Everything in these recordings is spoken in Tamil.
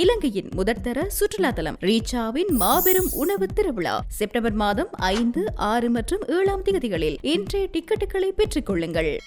இலங்கையின் முதற்தர சுற்றுலா தலம் ரீச்சாவின் மாபெரும் உணவு திருவிழா. செப்டம்பர் மாதம் ஐந்து ஆறு மற்றும் ஏழாம் தேதிகளில் இன்றைய டிக்கெட்டுகளை பெற்றுக் கொள்ளுங்கள்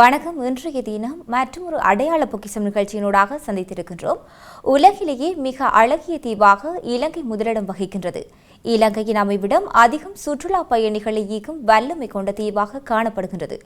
வணக்கம். இன்றைய தினம் மற்றும் ஒரு அடையாள பொக்கிசம் நிகழ்ச்சியினூடாக சந்தித்திருக்கின்றோம். உலகிலேயே மிக அழகிய தீவாக இலங்கை முதலிடம் வகிக்கின்றது. இலங்கையின் அமைவிடம் அதிகம் சுற்றுலா பயணிகளை ஈர்க்கும் வல்லமை கொண்ட தீவாக காணப்படுகின்றது.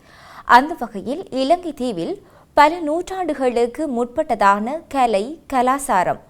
அந்த வகையில் இலங்கை தீவில் பல நூற்றாண்டுகளுக்கு முற்பட்டதான கலை கலாசாரம்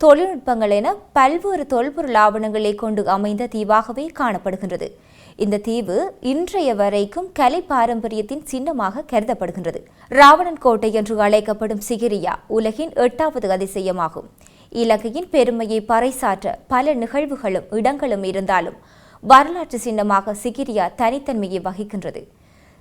தொழில்நுட்பங்கள் என பல்வேறு தொல்பொருள் ஆவணங்களை கொண்டு அமைந்த தீவாகவே காணப்படுகின்றது. இந்த தீவு இன்றைய வரைக்கும் கலை பாரம்பரியத்தின் சின்னமாக கருதப்படுகின்றது. ராவணன் கோட்டை என்று அழைக்கப்படும் சிகிரியா உலகின் எட்டாவது அதிசயமாகும். இலங்கையின் பெருமையை பறைசாற்ற பல நிகழ்வுகளும் இடங்களும் இருந்தாலும் வரலாற்று சின்னமாக சிகிரியா தனித்தன்மையை வகிக்கின்றது.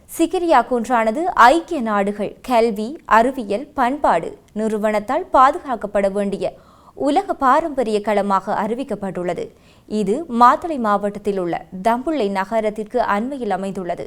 சிகிரியா குன்றானது ஐக்கிய நாடுகள் கல்வி அறிவியல் பண்பாடு நிறுவனத்தால் பாதுகாக்கப்பட வேண்டிய உலக பாரம்பரிய களமாக அறிவிக்கப்பட்டுள்ளது. இது மாத்தளை மாவட்டத்தில் உள்ள தம்புள்ளை நகரத்திற்கு அண்மையில் அமைந்துள்ளது.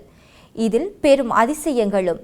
இதில் பெரும் அதிசயங்களும்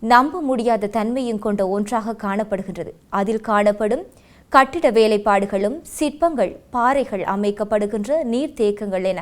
நம்ப முடியாத தன்மையும் கொண்ட ஒன்றாக காணப்படுகின்றது. அதில் காணப்படும் கட்டிட வேலைப்பாடுகளும் சிற்பங்கள் பாறைகள் அமைக்கப்படுகின்ற நீர்த்தேக்கங்கள் என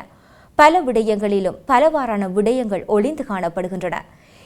பல விடயங்களிலும் பலவாறான விடயங்கள் ஒளிந்து காணப்படுகின்றன.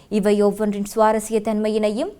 இவை ஒவ்வொன்றின் சுவாரஸ்ய தன்மையினையும்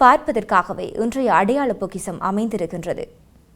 பார்ப்பதற்காகவே இன்றைய அடையாள பொக்கிசம் அமைந்திருக்கின்றது.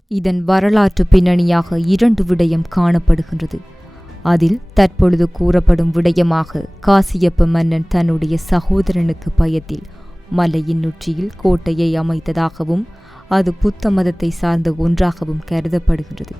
இதன் வரலாற்று பின்னணியாக இரண்டு விடயம் காணப்படுகின்றது. அதில் தற்பொழுது கூறப்படும் விடயமாக காசியப்ப மன்னன் தன்னுடைய சகோதரனுக்கு பயத்தில் மலையின் உச்சியில் கோட்டையை அமைத்ததாகவும் அது புத்த மதத்தை சார்ந்த ஒன்றாகவும் கருதப்படுகின்றது.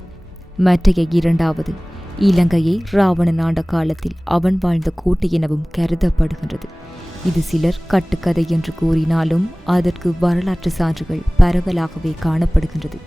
மற்றைய இரண்டாவது இலங்கையை ராவணன் ஆண்ட காலத்தில் அவன் வாழ்ந்த கோட்டை எனவும் கருதப்படுகின்றது. இது சிலர் கட்டுக்கதை என்று கூறினாலும் அதற்கு வரலாற்று சான்றுகள் பரவலாகவே காணப்படுகின்றது.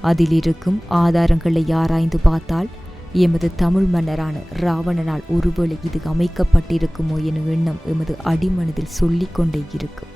அதில் இருக்கும் ஆதாரங்களை ஆராய்ந்து பார்த்தால் எமது தமிழ் மன்னரான ராவணனால் ஒருவேளை இது அமைக்கப்பட்டிருக்குமோ எனும் எண்ணம் எமது அடிமனதில் சொல்லிக்கொண்டே இருக்கும்.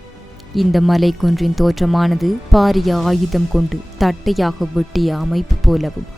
இந்த மலைக்குன்றின் தோற்றமானது பாரிய ஆயுதம் கொண்டு தட்டையாக வெட்டிய அமைப்பு போலவும்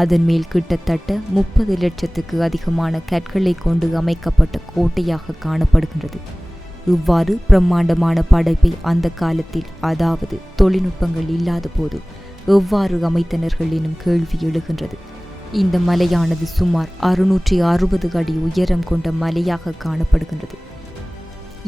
அதன் மேல் கிட்டத்தட்ட முப்பது லட்சத்துக்கு அதிகமான கற்களை கொண்டு அமைக்கப்பட்ட கோட்டையாக காணப்படுகின்றது. இவ்வாறு பிரம்மாண்டமான படைப்பை அந்த காலத்தில் அதாவது தொழில்நுட்பங்கள் இல்லாத போது எவ்வாறு அமைத்தனர்கள் எனும் கேள்வி எழுகின்றது. இந்த மலையானது சுமார் அறுநூற்றி அறுபது அடி உயரம் கொண்ட மலையாக காணப்படுகின்றது.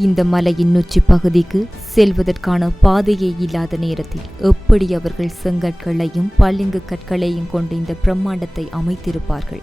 இந்த மலையின் உச்சி பகுதிக்கு செல்வதற்கான பாதையே இல்லாத நேரத்தில் எப்படி அவர்கள் செங்கற்களையும் பளிங்கு கற்களையும் கொண்டு இந்த பிரம்மாண்டத்தை அமைத்திருப்பார்கள்?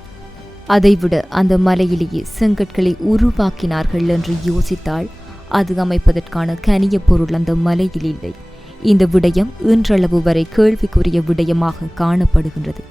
அதைவிட அந்த மலையிலேயே செங்கற்களை உருவாக்கினார்கள் என்று யோசித்தால் அது அமைப்பதற்கான கனிய பொருள் அந்த மலையில் இல்லை. இந்த விடயம் இன்றளவு வரை கேள்விக்குரிய விடயமாக காணப்படுகின்றது.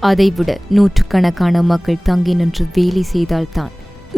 அதைவிட நூற்றுக்கணக்கான மக்கள் தங்கி நின்று வேலை செய்தால்தான்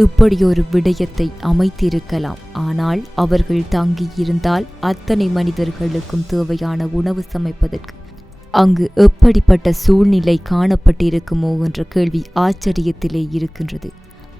இப்படியொரு விடயத்தை அமைத்திருக்கலாம். ஆனால் அவர்கள் தங்கியிருந்தால் அத்தனை மனிதர்களுக்கும் தேவையான உணவு சமைப்பதற்கு. அங்கு எப்படிப்பட்ட சூழ்நிலை காணப்பட்டிருக்குமோ என்ற கேள்வி ஆச்சரியத்திலே இருக்கின்றது.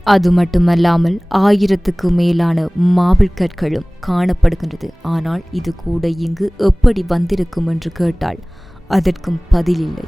அது மட்டுமல்லாமல் ஆயிரத்துக்கு மேலான மாவில் கற்களும் காணப்படுகின்றது. ஆனால் இது கூட இங்கு எப்படி வந்திருக்கும் என்று கேட்டால் அதற்கும் பதிலில்லை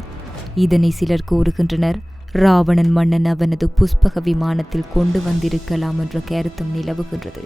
இதனை சிலர் கூறுகின்றனர் ராவணன் மன்னன் அவனது புஷ்பக விமானத்தில் கொண்டு வந்திருக்கலாம் என்ற கருத்தும் நிலவுகின்றது.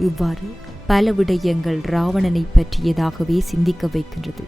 இவ்வாறு பல விடயங்கள் ராவணனை பற்றியதாகவே சிந்திக்க வைக்கின்றது.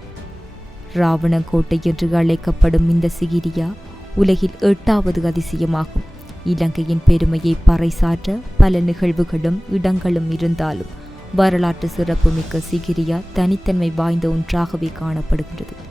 ராவண கோட்டை என்று அழைக்கப்படும் இந்த சிகிரியா உலகில் எட்டாவது அதிசயமாகும். இலங்கையின் பெருமையை பறைசாற்ற பல நிகழ்வுகளும் இடங்களும் இருந்தாலும் வரலாற்று சிறப்புமிக்க சிகிரியா தனித்தன்மை வாய்ந்த ஒன்றாகவே காணப்படுகின்றது.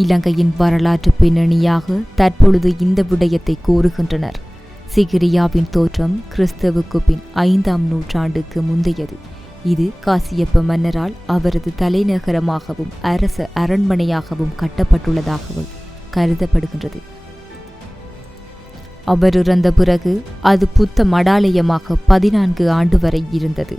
இலங்கையின் வரலாற்று பின்னணியாக தற்பொழுது இந்த விடயத்தை கூறுகின்றனர். சிகிரியாவின் தோற்றம் கிறிஸ்தவுக்கு பின் ஐந்தாம் நூற்றாண்டுக்கு முந்தையது. இது காசியப்ப மன்னரால் அவரது தலைநகரமாகவும் அரச அரண்மனையாகவும் கட்டப்பட்டுள்ளதாகவும் கருதப்படுகின்றது. அவர் இறந்த பிறகு அது புத்த மடாலயமாக பதினான்கு ஆண்டு வரை இருந்தது.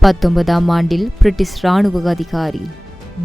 பத்தொன்பதாம் ஆண்டில் பிரிட்டிஷ் இராணுவ அதிகாரி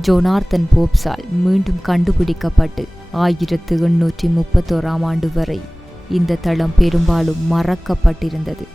ஜொனார்தன் போப்ஸால் மீண்டும் கண்டுபிடிக்கப்பட்டு ஆயிரத்து எண்ணூற்றி முப்பத்தோராம் ஆண்டு வரை இந்த தளம் பெரும்பாலும் மறக்கப்பட்டிருந்தது.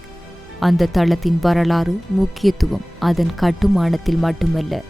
அந்த தளத்தின் வரலாறு முக்கியத்துவம் அதன் கட்டுமானத்தில் மட்டுமல்ல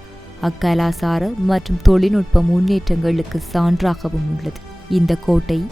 அக்கலாசார மற்றும் தொழில்நுட்ப முன்னேற்றங்களுக்கு சான்றாகவும் உள்ளது. இந்த கோட்டை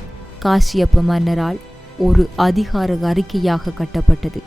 காசியப்ப மன்னரால் ஒரு அதிகார அறிக்கையாக கட்டப்பட்டது.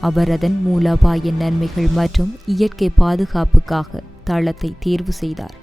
அவர் அதன் மூலோபாய நன்மைகள் மற்றும் இயற்கை பாதுகாப்புக்காக தளத்தை தேர்வு செய்தார்.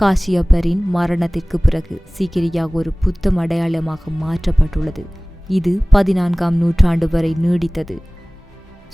காசியப்பரின் மரணத்திற்கு பிறகு சீக்கிரியா ஒரு புத்தம் அடையாளமாக மாற்றப்பட்டுள்ளது. இது பதினான்காம் நூற்றாண்டு வரை நீடித்தது.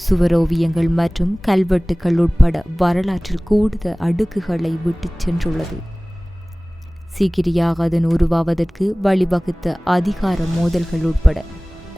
சுவரோவியங்கள் மற்றும் கல்வெட்டுகள் உட்பட வரலாற்றில் கூடுதல் அடுக்குகளை விட்டு சென்றுள்ளது. சீக்கிரியாக அதன் உருவாவதற்கு வழிவகுத்த அதிகார மோதல்கள் உட்பட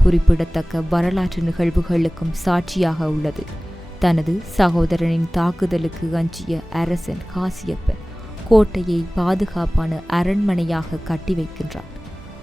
குறிப்பிடத்தக்க வரலாற்று நிகழ்வுகளுக்கும் சாட்சியாக உள்ளது. தனது சகோதரனின் தாக்குதலுக்கு அஞ்சிய அரசன் காசியப்பன் கோட்டையை பாதுகாப்பான அரண்மனையாக கட்டி வைக்கின்றான்.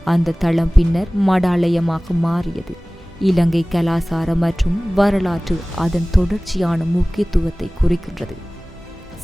அந்த தளம் பின்னர் மடாலயமாக மாறியது. இலங்கை கலாசார மற்றும் வரலாற்று அதன் தொடர்ச்சியான முக்கியத்துவத்தை குறிக்கின்றது.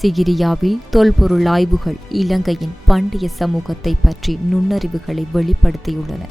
சிகிரியாவில் தொல்பொருள் ஆய்வுகள் இலங்கையின் பண்டைய சமூகத்தை பற்றி நுண்ணறிவுகளை வெளிப்படுத்தியுள்ளன.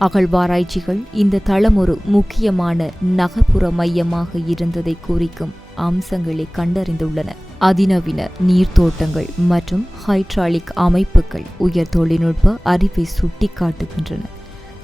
அகழ்வாராய்ச்சிகள் இந்த தளம் ஒரு முக்கியமான நகர்ப்புற மையமாக இருந்ததை குறிக்கும் அம்சங்களை கண்டறிந்துள்ளன. அதிநவீன நீர்த்தோட்டங்கள் மற்றும் ஹைட்ராலிக் அமைப்புகள் உயர் தொழில்நுட்ப அறிவை சுட்டிக்காட்டுகின்றன.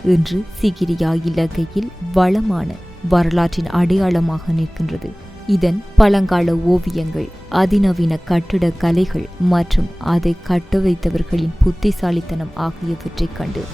இன்று சிகிரியா இலங்கையில் வளமான வரலாற்றின் அடையாளமாக நிற்கின்றது. இதன் பழங்கால ஓவியங்கள் அதிநவீன கட்டிடக்கலைகள் மற்றும் அதை கட்டவைத்தவர்களின் புத்திசாலித்தனம் ஆகியவற்றைக் கண்டு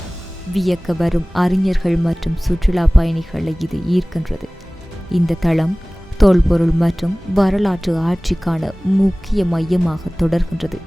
வியக்க வரும் அறிஞர்கள் மற்றும் சுற்றுலா பயணிகளை இது ஈர்க்கின்றது. இந்த தளம் தொல்பொருள் மற்றும் வரலாற்று ஆட்சிக்கான முக்கிய மையமாக தொடர்கின்றது.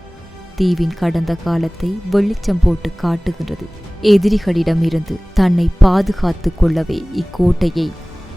தீவின் கடந்த காலத்தை வெளிச்சம் போட்டு காட்டுகின்றது. எதிரிகளிடமிருந்து தன்னை பாதுகாத்து கொள்ளவே இக்கோட்டையை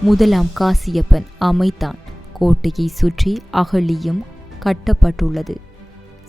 முதலாம் காசியப்பன் அமைத்தான். கோட்டையை சுற்றி அகழியும் கட்டப்பட்டுள்ளது.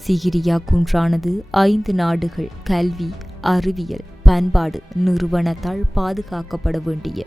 சிகிரியா குன்றானது ஐந்து நாடுகள் கல்வி அறிவியல் பண்பாடு நிறுவனத்தால் பாதுகாக்கப்பட வேண்டிய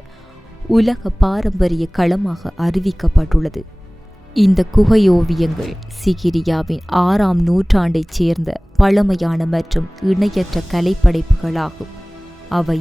உலக பாரம்பரிய களமாக அறிவிக்கப்பட்டுள்ளது. இந்த குகையோவியங்கள் சிகிரியாவின் ஆறாம் நூற்றாண்டைச் சேர்ந்த பழமையான மற்றும் இணையற்ற கலைப்படைப்புகளாகும். அவை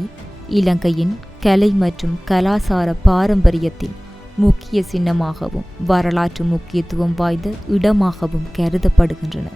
இலங்கையின் கலை மற்றும் கலாசார பாரம்பரியத்தின் முக்கிய சின்னமாகவும் வரலாற்று முக்கியத்துவம் வாய்ந்த இடமாகவும் கருதப்படுகின்றன.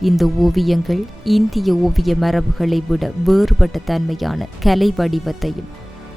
இந்த ஓவியங்கள் இந்திய ஓவிய மரபுகளை விட வேறுபட்ட தன்மையான கலை வடிவத்தையும்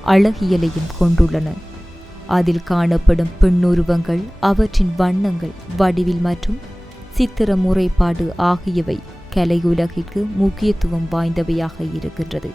அழகியலையும் கொண்டுள்ளன. அதில் காணப்படும் பெண்ணுருவங்கள் அவற்றின் வண்ணங்கள் வடிவில் மற்றும் சித்திர முறைப்பாடு ஆகியவை கலையுலகிற்கு முக்கியத்துவம் வாய்ந்தவையாக இருக்கின்றது.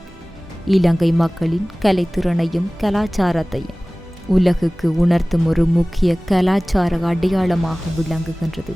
இலங்கை மக்களின் கலைத்திறனையும் கலாச்சாரத்தையும் உலகுக்கு உணர்த்தும் ஒரு முக்கிய கலாச்சார அடையாளமாக விளங்குகின்றது.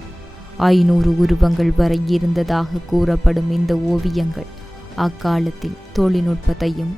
ஐநூறு உருவங்கள் வரை இருந்ததாக கூறப்படும் இந்த ஓவியங்கள் அக்காலத்தில் தொழில்நுட்பத்தையும்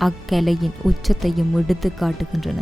அக்கலையின் உச்சத்தையும் எடுத்து காட்டுகின்றன.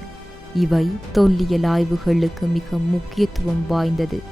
இவை தொல்லியல் ஆய்வுகளுக்கு மிக முக்கியத்துவம் வாய்ந்தது.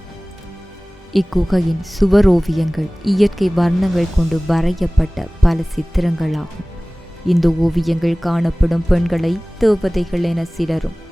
இக்குகையின் சுவரோவியங்கள் இயற்கை வர்ணங்கள் கொண்டு வரையப்பட்ட பல சித்திரங்களாகும். இந்த ஓவியங்கள் காணப்படும் பெண்களை தேவதைகள் என சிலரும்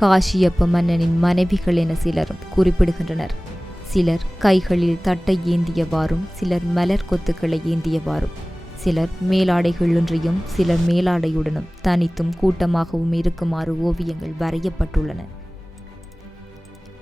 காஷியப்ப மன்னனின் மனைவிகள் என சிலரும் குறிப்பிடுகின்றனர். சிலர் கைகளில் தட்டை ஏந்தியவாறும் சிலர் மலர் கொத்துக்களை ஏந்தியவாறும். சிலர் மேலாடைகளொன்றியும் சிலர் மேலாடையுடனும் தனித்தும் கூட்டமாகவும் இருக்குமாறு ஓவியங்கள் வரையப்பட்டுள்ளன.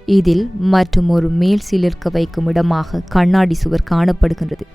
இதில் மற்றும் ஒரு மேல் சிலிர்க்க வைக்கும் இடமாக கண்ணாடி சுவர் காணப்படுகின்றது.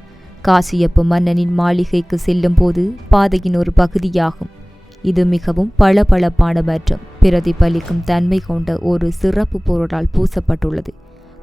காசியப்ப மன்னனின் மாளிகைக்கு செல்லும் போது பாதையின் ஒரு பகுதியாகும். இது மிகவும் பளபளப்பான மற்றும் பிரதிபலிக்கும் தன்மை கொண்ட ஒரு சிறப்பு பொருளால் பூசப்பட்டுள்ளது.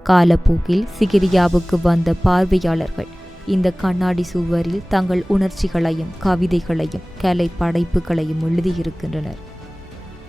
காலப்போக்கில் சிகிரியாவுக்கு வந்த பார்வையாளர்கள் இந்த கண்ணாடி சுவரில் தங்கள் உணர்ச்சிகளையும் கவிதைகளையும் கலை படைப்புகளையும் எழுதியிருக்கின்றனர்.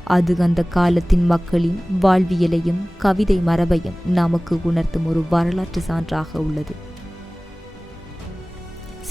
அது அந்த காலத்தின் மக்களின் வாழ்வியலையும் கவிதை மரபையும் நமக்கு உணர்த்தும் ஒரு வரலாற்று சான்றாக உள்ளது.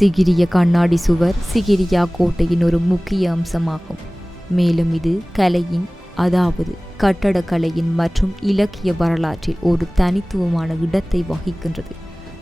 சிகிரிய கண்ணாடி சுவர் சிகிரியா கோட்டையின் ஒரு முக்கிய அம்சமாகும். மேலும் இது கலையின் அதாவது கட்டடக்கலையின் மற்றும் இலக்கிய வரலாற்றில் ஒரு தனித்துவமான இடத்தை வகிக்கின்றது.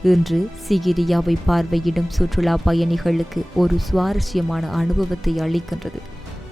இன்று சிகிரியாவை பார்வையிடும் சுற்றுலா பயணிகளுக்கு ஒரு சுவாரஸ்யமான அனுபவத்தை அளிக்கின்றது.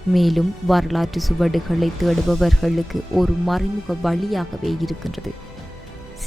மேலும் வரலாற்று சுவடுகளை தேடுபவர்களுக்கு ஒரு மறைமுக வழியாகவே இருக்கின்றது.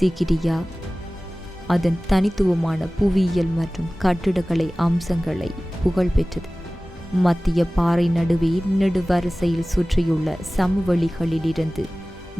சிகிரியா அதன் தனித்துவமான புவியியல் மற்றும் கட்டிடக்கலை அம்சங்களை புகழ்பெற்றது மத்திய பாறை நடுவே நெடுவரிசையில் சுற்றியுள்ள சமவெளிகளிலிருந்து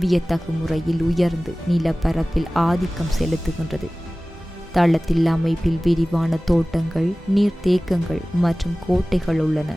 வியத்தகு முறையில் உயர்ந்து நிலப்பரப்பில் ஆதிக்கம் செலுத்துகின்றது. தளத்தில் அமைப்பில் விரிவான தோட்டங்கள் நீர்த்தேக்கங்கள் மற்றும் கோட்டைகள் உள்ளன.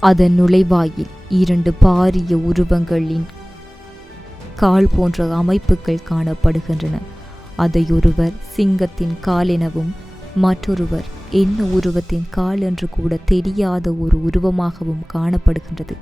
அதன் நுழைவாயில் இரண்டு பாரிய உருவங்களின் கால் போன்ற அமைப்புகள் காணப்படுகின்றன. அதை ஒருவர் சிங்கத்தின் கால் எனவும் மற்றொருவர் என்ன உருவத்தின் கால் என்று கூட தெரியாத ஒரு உருவமாகவும் காணப்படுகின்றது.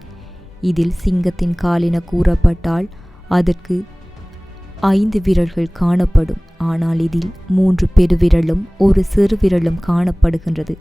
இதில் சிங்கத்தின் கால் என கூறப்பட்டால் அதற்கு ஐந்து விரல்கள் காணப்படும். ஆனால் இதில் மூன்று பெருவிரலும் ஒரு சிறுவிரலும் காணப்படுகின்றது.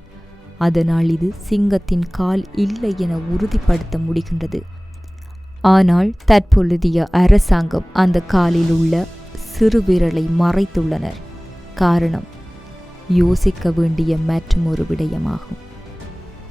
அதனால் இது சிங்கத்தின் கால் இல்லை என உறுதிப்படுத்த முடிகின்றது. ஆனால் தற்பொழுதைய அரசாங்கம் அந்த காலில் உள்ள சிறுவிரலை மறைத்துள்ளனர். காரணம் யோசிக்க வேண்டிய மற்றும் ஒரு விடயமாகும்.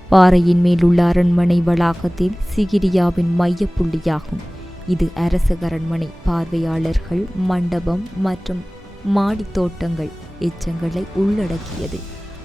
பாறையின் மேல் உள்ள அரண்மனை வளாகத்தில் சிகிரியாவின் மையப்புள்ளியாகும். இது அரச அரண்மனை. பார்வையாளர்கள் மண்டபம் மற்றும் மாடித்தோட்டங்கள் எச்சங்களை உள்ளடக்கியது.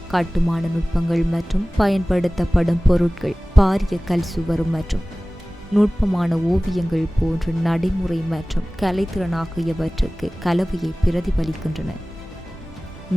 கட்டுமான நுட்பங்கள் மற்றும் பயன்படுத்தப்படும் பொருட்கள் பாரிய கல் சுவர் மற்றும் நுட்பமான ஓவியங்கள் போன்ற நடைமுறை மற்றும் கலைத்திறன் ஆகியவற்றுக்கு கலவையை பிரதிபலிக்கின்றன.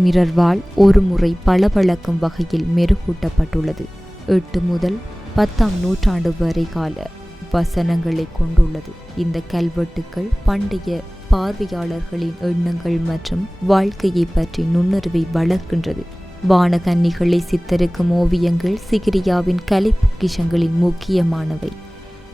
மிரர்வால் ஒரு முறை பளபளக்கும் வகையில் மெருகூட்டப்பட்டுள்ளது. எட்டு முதல் பத்தாம் நூற்றாண்டு வரை கால வசனங்களை கொண்டுள்ளது. இந்த கல்வெட்டுக்கள் பண்டைய பார்வையாளர்களின் எண்ணங்கள் மற்றும் வாழ்க்கையை பற்றி நுண்ணறிவை வளர்க்கின்றது. வானகன்னிகளை சித்தரிக்கும் ஓவியங்கள் சிகிரியாவின் கலை பொக்கிஷங்களின் முக்கியமானவை.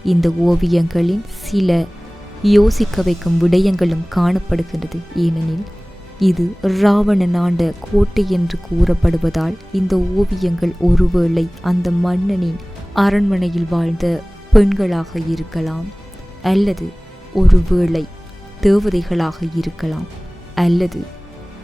இந்த ஓவியங்களின் சில யோசிக்க வைக்கும் விடயங்களும் காணப்படுகின்றது. ஏனெனில் இது ராவணன் ஆண்ட கோட்டை என்று கூறப்படுவதால் இந்த ஓவியங்கள் ஒருவேளை அந்த மன்னனின் அரண்மனையில் வாழ்ந்த பெண்களாக இருக்கலாம் அல்லது ஒருவேளை தேவதைகளாக இருக்கலாம் அல்லது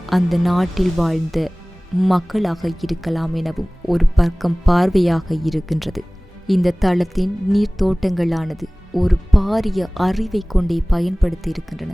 அந்த நாட்டில் வாழ்ந்த மக்களாக இருக்கலாம் எனவும் ஒரு பக்கம் பார்வையாக இருக்கின்றது. இந்த தளத்தின் நீர்த்தோட்டங்களானது ஒரு பாரிய அறிவை கொண்டே பயன்படுத்தி இருக்கின்றன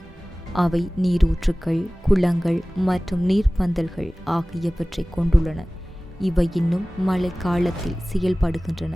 அவை நீரூற்றுக்கள் குளங்கள் மற்றும் நீர்ப்பந்தல்கள் ஆகியவற்றை கொண்டுள்ளன. இவை இன்னும் மழைக்காலத்தில் செயல்படுகின்றன.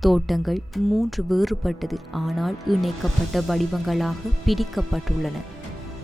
தோட்டங்கள் மூன்று வேறுபட்டது ஆனால் இணைக்கப்பட்ட வடிவங்களாக பிடிக்கப்பட்டுள்ளன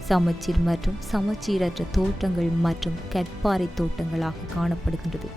சமச்சீர் மற்றும் சமச்சீரற்ற தோட்டங்கள் மற்றும் கற்பாறை தோட்டங்களாக காணப்படுகின்றது.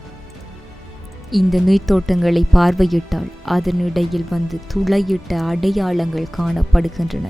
இந்த நீர்த்தோட்டங்களை பார்வையிட்டால் அதனிடையில் வந்து துளையிட்ட அடையாளங்கள் காணப்படுகின்றன.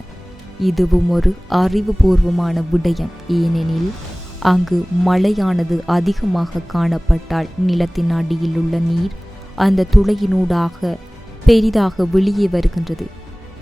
இதுவும் ஒரு அறிவுபூர்வமான விடயம். ஏனெனில் அங்கு மழையானது அதிகமாக காணப்பட்டால் நிலத்தின் அடியில் உள்ள நீர் அந்த துளையினூடாக பெரிதாக வெளியே வருகின்றது.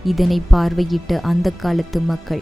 இதனை பார்வையிட்ட அந்த காலத்து மக்கள்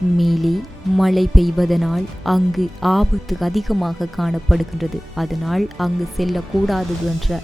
மேலே மழை பெய்வதனால் அங்கு ஆபத்து அதிகமாக காணப்படுகின்றது. அதனால் அங்கு செல்லக்கூடாது என்ற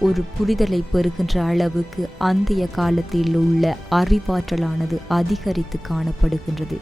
ஒரு புரிதலை பெறுகின்ற அளவுக்கு அந்தைய காலத்தில் உள்ள அறிவாற்றலானது அதிகரித்து காணப்படுகின்றது.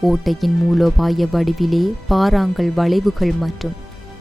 கோட்டையின் மூலோபாய வடிவிலே பாறாங்கல் வளைவுகள் மற்றும்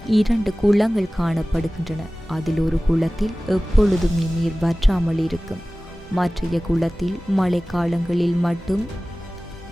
இரண்டு குளங்கள் காணப்படுகின்றன. அதில் ஒரு குளத்தில் எப்பொழுதுமே நீர் வற்றாமல் இருக்கும். மற்றைய குளத்தில் மழைக்காலங்களில் மட்டும்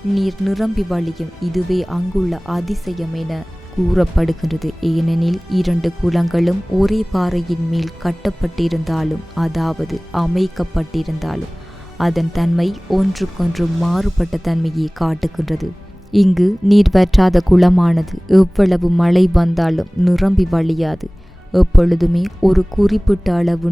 நீர் நிரம்பி வழியும் இதுவே அங்குள்ள அதிசயம் என கூறப்படுகின்றது. ஏனெனில் இரண்டு குளங்களும் ஒரே பாறையின் மேல் கட்டப்பட்டிருந்தாலும் அதாவது அமைக்கப்பட்டிருந்தாலும் அதன் தன்மை ஒன்றுக்கொன்று மாறுபட்ட தன்மையை காட்டுகின்றது. இங்கு நீர் வற்றாத குளமானது எவ்வளவு மழை வந்தாலும் நிரம்பி வழியாது. எப்பொழுதுமே ஒரு குறிப்பிட்ட அளவு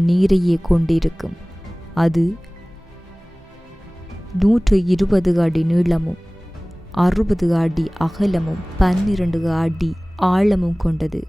நீரையே கொண்டிருக்கும். அது நூற்று இருபது அடி நீளமும் அறுபது அடி அகலமும் பன்னிரண்டு அடி ஆழமும் கொண்டது.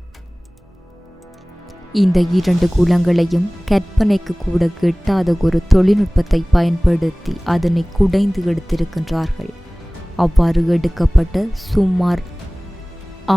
இந்த இரண்டு குளங்களையும் கற்பனைக்கு கூட கெட்டாத ஒரு தொழில்நுட்பத்தை பயன்படுத்தி அதனை குடைந்து எடுத்திருக்கின்றார்கள். அவ்வாறு எடுக்கப்பட்ட சுமார்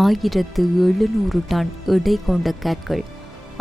ஆயிரத்து எழுநூறு டன் எடை கொண்ட கற்கள்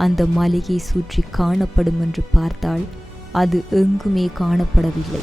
அந்த மலையை சுற்றி காணப்படும் என்று பார்த்தால் அது எங்குமே காணப்படவில்லை.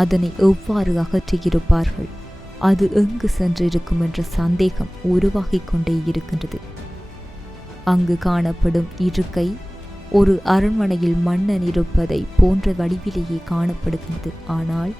அதனை எவ்வாறு அகற்றியிருப்பார்கள்? அது எங்கு சென்றிருக்கும் என்ற சந்தேகம் உருவாகிக் கொண்டே இருக்கின்றது. அங்கு காணப்படும் இருக்கை ஒரு அரண்மனையில் மன்னன் இருப்பதை போன்ற வடிவிலேயே காணப்படுகின்றது. ஆனால்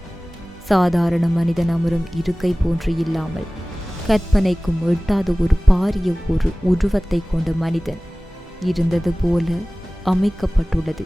சாதாரண மனிதன் அமரும் இருக்கை போன்று இல்லாமல் கற்பனைக்கும் எட்டாத ஒரு பாரிய ஒரு உருவத்தை கொண்ட மனிதன் இருந்தது போல அமைக்கப்பட்டுள்ளது.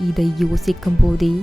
இதை யோசிக்கும் போதே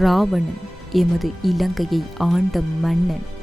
ராவணன் எமது இலங்கையை ஆண்ட மன்னன்.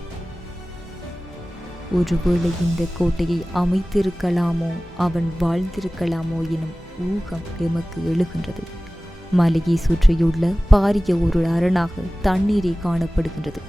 ஒருவேளை இந்த கோட்டையை அமைத்திருக்கலாமோ அவன் வாழ்ந்திருக்கலாமோ எனும் ஊகம் எமக்கு எழுகின்றது. மலையை சுற்றியுள்ள பாரிய ஒரு அரணாக தண்ணீரே காணப்படுகின்றது.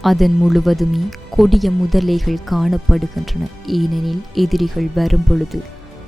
அதன் முழுவதுமே கொடிய முதலைகள் காணப்படுகின்றன. ஏனெனில் எதிரிகள் வரும்பொழுது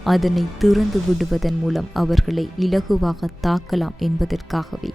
அதனை திறந்து விடுவதன் மூலம் அவர்களை இலகுவாக தாக்கலாம் என்பதற்காகவே.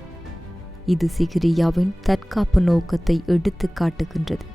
இது சிகிரியாவின் தற்காப்பு நோக்கத்தை எடுத்து காட்டுகின்றது.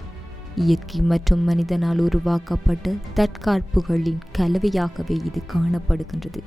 இயற்கை மற்றும் மனிதனால் உருவாக்கப்பட்ட தற்காப்புகளின் கலவையாகவே இது காணப்படுகின்றது.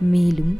மேலும்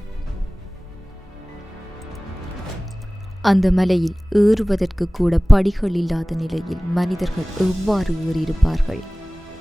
அந்த மலையில் ஏறுவதற்கு கூட படிகள் இல்லாத நிலையில் மனிதர்கள் எவ்வாறு ஏறியிருப்பார்கள்?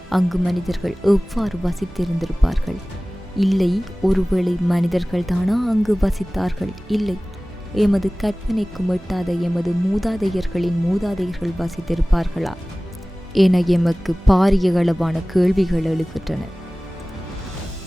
அங்கு மனிதர்கள் எவ்வாறு வசித்திருந்திருப்பார்கள்? இல்லை ஒருவேளை மனிதர்கள் தானா அங்கு வசித்தார்கள்? இல்லை. எமது கற்பனைக்கு எட்டாத எமது மூதாதையர்களின் மூதாதையர்கள் வசித்திருப்பார்களா? என எமக்கு பாரிய அளவான கேள்விகள் எழுகின்றன.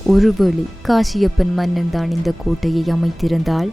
ஒருவேளை காசியப்பன் மன்னன் தான் இந்த கோட்டையை அமைத்திருந்தால்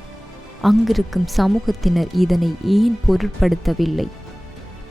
அங்கிருக்கும் சமூகத்தினர் இதனை ஏன் பொருட்படுத்தவில்லை?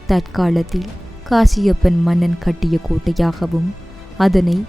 தற்காலத்தில் காசியப்பன் மன்னன் கட்டிய கோட்டையாகவும் அதனை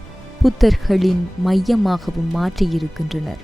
புத்தர்களின் மையமாகவும் மாற்றியிருக்கின்றனர்.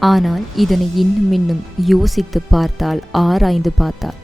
ஆனால் இதனை இன்னும் இன்னும் யோசித்து பார்த்தால் ஆராய்ந்து பார்த்தால்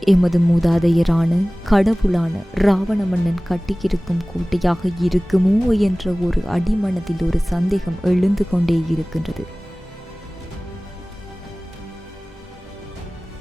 எமது மூதாதையரான கடவுளான ராவண மன்னன் கட்டியிருக்கும் கோட்டையாக இருக்குமோ என்ற ஒரு அடிமனத்தில் ஒரு சந்தேகம் எழுந்து கொண்டே இருக்கின்றது.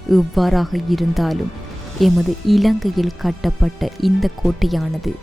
இவ்வாறாக இருந்தாலும் எமது இலங்கையில் கட்டப்பட்ட இந்த கோட்டையானது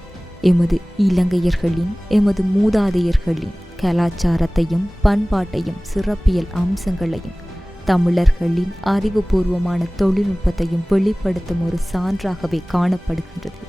எமது இலங்கையர்களின் எமது மூதாதையர்களின் கலாச்சாரத்தையும் பண்பாட்டையும் சிறப்பியல் அம்சங்களையும் தமிழர்களின் அறிவுபூர்வமான தொழில்நுட்பத்தையும் வெளிப்படுத்தும் ஒரு சான்றாகவே காணப்படுகின்றது.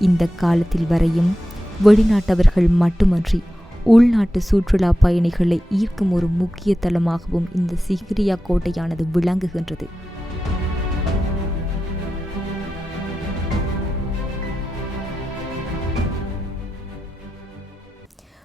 இந்த காலத்தில் வரையும் வெளிநாட்டவர்கள் மட்டுமன்றி உள்நாட்டு சுற்றுலா பயணிகளை ஈர்க்கும் ஒரு முக்கிய தலமாகவும் இந்த சிகிரியா கோட்டையானது விளங்குகின்றது.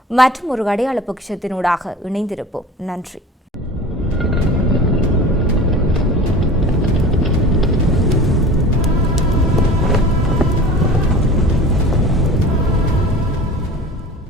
மற்றும் ஒரு அடையாள பட்சத்தினூடாக இணைந்திருப்போம். நன்றி.